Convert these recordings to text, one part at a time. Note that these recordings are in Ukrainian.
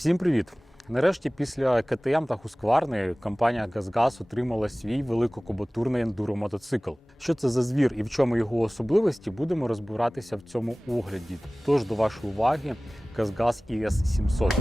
Всім привіт! Нарешті після КТМ та Husqvarna компанія «Газгаз» отримала свій великокубатурний ендуро-мотоцикл. Що це за звір і в чому його особливості, будемо розбиратися в цьому огляді. Тож до вашої уваги «Газгаз ES 700.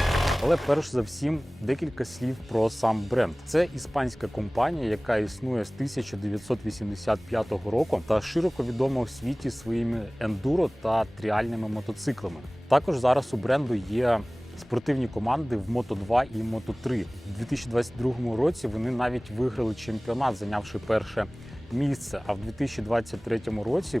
Але перш за всім декілька слів про сам бренд. Це іспанська компанія, яка існує з 1985 року та широко відома у світі своїми ендуро та тріальними мотоциклами. Також зараз у бренду є спортивні команди в Moto 2 і Moto 3. У 2022 році вони навіть виграли чемпіонат, зайнявши перше місце. А в 2023 році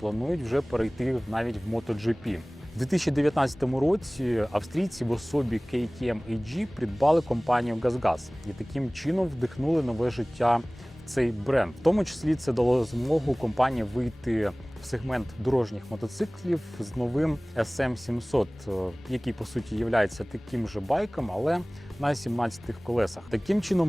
планують вже перейти навіть в MotoGP. У 2019 році австрійці в особі KTM AG придбали компанію «Газгаз» і таким чином вдихнули нове життя в цей бренд. В тому числі це дало змогу компанії вийти в сегмент дорожніх мотоциклів з новим SM700, е, який по суті є таким же байком, але на 17 колесах. Таким чином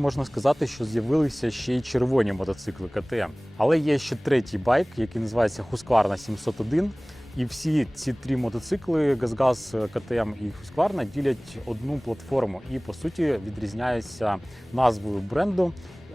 можна сказати, що з'явилися ще й червоні мотоцикли КТМ. Але є ще третій байк, який називається Husqvarna 701. І всі ці три мотоцикли Газгаз, КТМ і Husqvarna ділять одну платформу і по суті відрізняються назвою бренду,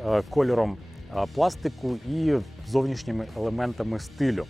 е, кольором е, пластику і зовнішніми елементами стилю.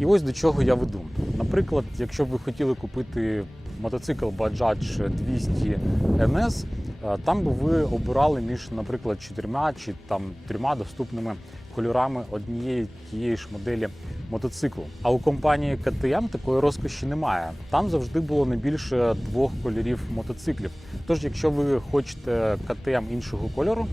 І ось до чого я веду. Наприклад, якщо б ви хотіли купити мотоцикл Bajaj 200 NS, е, там би ви обирали між, наприклад, чотирма чи там трьома доступними кольорами однієї тієї ж моделі мотоциклу. А у компанії KTM такої розкоші немає. Там завжди було не більше двох кольорів мотоциклів. Тож, якщо ви хочете KTM іншого кольору,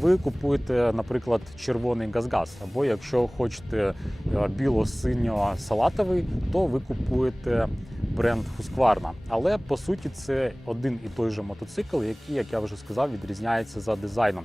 ви купуєте, наприклад, червоний газгаз, або якщо хочете е, біло-синьо-салатовий, то ви купуєте бренд Husqvarna. Але по суті це один і той же мотоцикл, який, як я вже сказав, відрізняється за дизайном.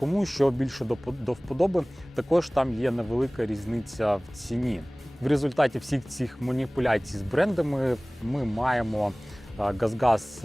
Кому що більше до вподоби, також там є невелика різниця в ціні. В результаті всіх цих маніпуляцій з брендами ми маємо Газгаз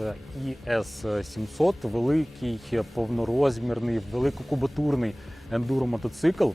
ES 700 великий, повнорозмірний, великокубатурний ендуро-мотоцикл,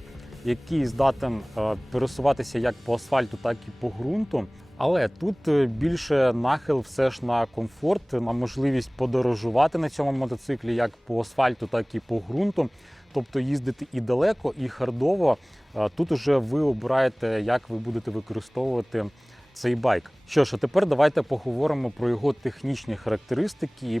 який здатен е, пересуватися як по асфальту, так і по ґрунту. Але тут е, більше нахил все ж на комфорт, на можливість подорожувати на цьому мотоциклі як по асфальту, так і по ґрунту. Тобто їздити і далеко, і хардово. Е, Тут уже ви обираєте, як ви будете використовувати цей байк. Що ж, а тепер давайте поговоримо про його технічні характеристики і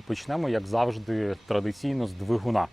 почнемо, як завжди, традиційно з двигуна.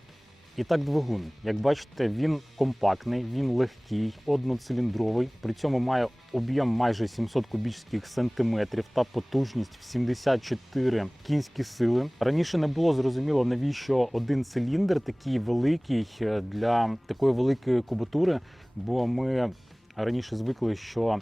І так, двигун, як бачите, він компактний, він легкий, одноциліндровий. При цьому має об'єм майже 700 кубічних сантиметрів та потужність в 74 кінські сили. Раніше не було зрозуміло, навіщо один циліндр такий великий е, для такої великої кубатури, бо ми раніше звикли, що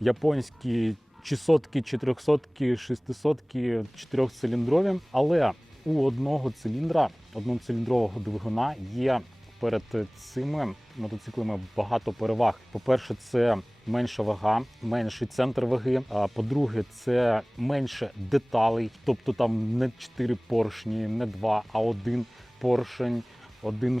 японські чи сотки, чотирьохсотки, шестисотки, чотирьохциліндрові, але у одного циліндра, одноциліндрового двигуна є перед цими мотоциклами багато переваг. По-перше, це менша вага, менший центр ваги. А по-друге, це менше деталей, тобто там не 4 поршні, не 2, а один поршень, один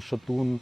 шатун.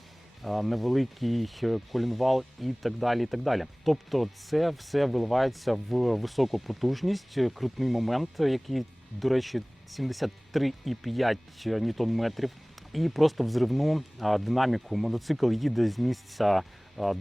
Невеликий колінвал і так далі. і так далі. Тобто, це все виливається в високу потужність, крутний момент, який, до речі, 73,5 ньютон-метрів. І просто взривну динаміку. Мотоцикл їде з місця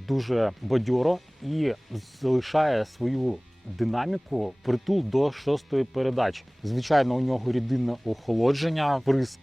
дуже бадьоро і залишає свою динаміку притул до шостої передачі. Звичайно, у нього рідинне охолодження, приск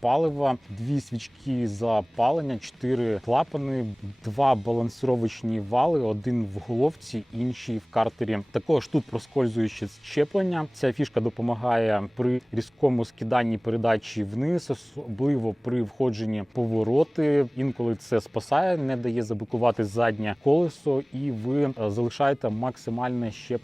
палива, дві свічки запалення, чотири клапани, два балансировочні вали, один в головці, інший в картері. Також тут проскользуюче щеплення. Ця фішка допомагає при різкому скиданні передачі вниз, особливо при входженні повороти. Інколи це спасає, не дає заблокувати заднє колесо, і ви е, залишаєте максимальне щеплення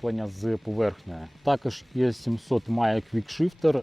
з поверхнею. Також ES700 має квікшифтер е,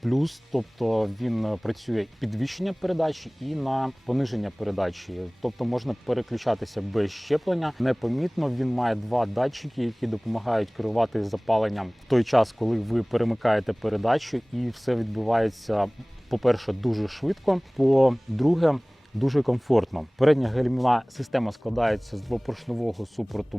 плюс, тобто він працює підвищення передачі і на пониження передачі. Тобто можна переключатися без щеплення. Непомітно він має два датчики, які допомагають керувати запаленням в той час, коли ви перемикаєте передачу, і все відбувається. По-перше, дуже швидко. По-друге, дуже комфортно. Передня гальмівна система складається з двопоршневого супорту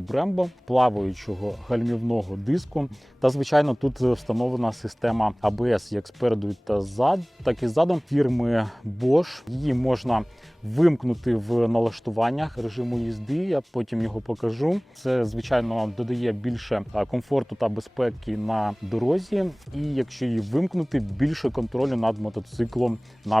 Brembo, плаваючого гальмівного диску. Та звичайно, тут встановлена система ABS як спереду та ззад, так і ззаду фірми Bosch. Її можна вимкнути в налаштуваннях режиму їзди. Я потім його покажу. Це звичайно додає більше комфорту та безпеки на дорозі. І якщо її вимкнути, більше контролю над мотоциклом на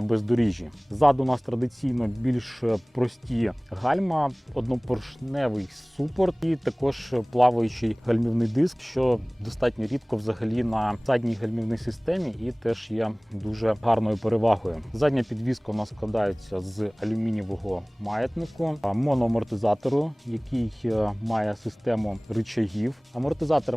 бездоріжжі. Ззаду у нас традиційно більш прості гальма, однопоршневий супорт і також плаваючий гальмівний диск, що достатньо рідко взагалі на задній гальмівній системі, і теж є дуже гарною перевагою. Задня підвізка у нас складається з алюмінієвого маятнику, моноамортизатору, який е, має систему рычагів. Амортизатор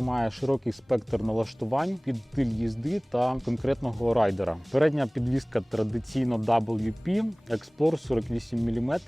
має широкий спектр налаштувань під стиль їзди та конкретного райдера. Передня підвізка традиційно WP, Explorer 48 мм.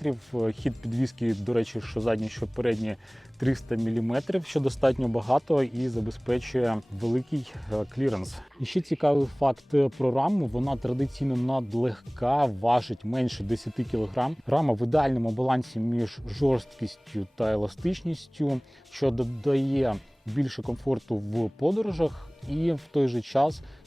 Хід підвізки, до речі, що задні, що передні 300 мм, що достатньо багато і забезпечує великий е, кліренс. І ще цікавий факт про раму: вона традиційно надлегка, важить менше 10 кг. Рама в ідеальному балансі між жорсткістю та еластичністю, що додає більше комфорту в подорожах, і в той же час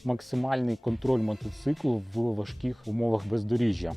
максимальний контроль мотоциклу в важких умовах бездоріжжя.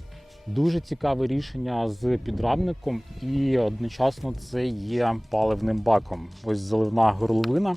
Дуже цікаве рішення з підрамником, і одночасно це є паливним баком. Ось заливна горловина.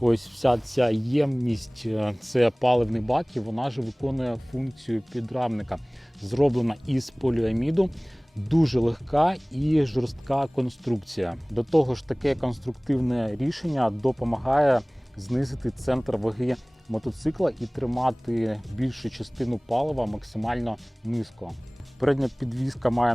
Ось вся ця ємність е, це паливний бак, і вона ж виконує функцію підрамника. Зроблена із поліаміду. Дуже легка і жорстка конструкція. До того ж, таке конструктивне рішення допомагає знизити центр ваги мотоцикла і тримати більшу частину палива максимально низько. Передня підвізка має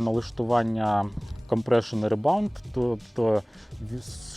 налаштування compression і rebound, тобто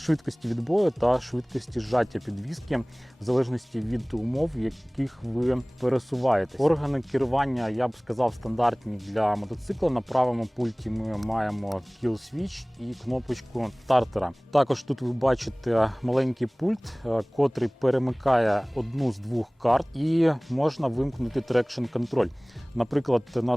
швидкості відбою та швидкості зжаття підвізки, в залежності від умов, в яких ви пересуваєтесь. Органи керування, я б сказав, стандартні для мотоцикла. На правому пульті ми маємо kill switch і кнопочку стартера. Також тут ви бачите маленький пульт, е, котрий перемикає одну з двох карт, і можна вимкнути traction control. Наприклад, на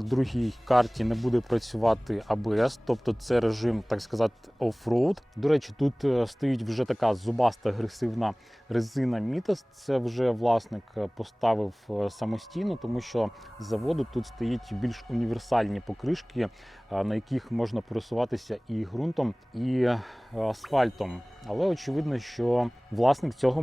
другій карті не буде працювати АБС, тобто це режим, так сказати, оффроуд. До речі, тут е, стоїть вже така зубаста агресивна резина Мітас. Це вже власник е, поставив е, самостійно, тому що з заводу тут стоїть більш універсальні покришки, е, на яких можна пересуватися і ґрунтом, і асфальтом. Але очевидно, що власник цього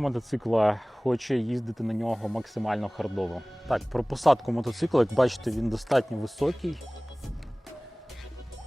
мотоцикла хоче їздити на нього максимально хардово. Так, про посадку мотоцикла, як бачите, він достатньо високий.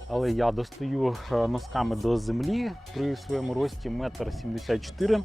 Але я достаю носками до землі при своєму рості 1,74 м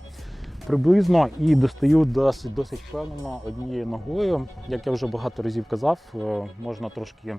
приблизно і достаю досить, досить впевнено однією ногою. Як я вже багато разів казав, е, можна трошки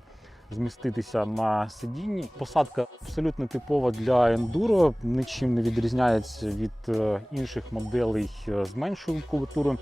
зміститися на сидінні. Посадка абсолютно типова для ендуро, нічим не відрізняється від е, інших моделей е, з меншою кубатурою.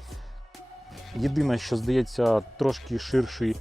Єдине, що здається, трошки ширший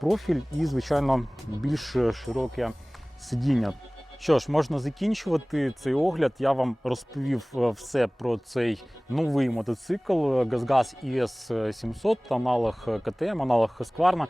профіль і, звичайно, більш широке сидіння. Що ж, можна закінчувати цей огляд. Я вам розповів е, все про цей новий мотоцикл GazGaz ES 700, аналог КТМ, аналог Husqvarna.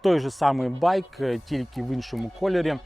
Той же самий байк, е, тільки в іншому кольорі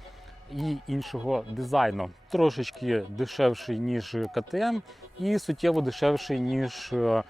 і іншого дизайну. Трошечки дешевший, ніж КТМ, і суттєво дешевший, ніж е,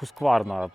Husqvarna.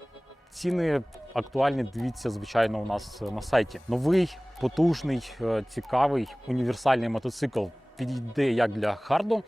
Ціни актуальні, дивіться, звичайно, у нас на сайті. Новий, потужний, е, цікавий, універсальний мотоцикл підійде як для харду,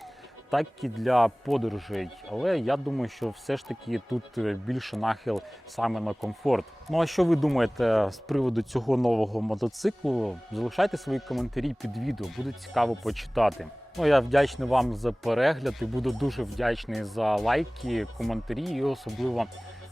так і для подорожей. Але я думаю, що все ж таки тут е, більше нахил саме на комфорт. Ну а що ви думаєте з приводу цього нового мотоциклу? Залишайте свої коментарі під відео, буде цікаво почитати. Ну, я вдячний вам за перегляд і буду дуже вдячний за лайки, коментарі і особливо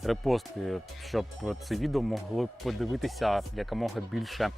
репости, щоб це відео могли подивитися якомога більше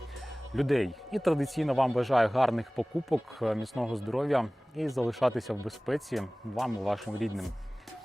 людей. І традиційно вам бажаю гарних покупок, міцного здоров'я і залишатися в безпеці вам і вашим рідним.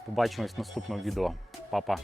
Побачимось в наступному відео. Па-па!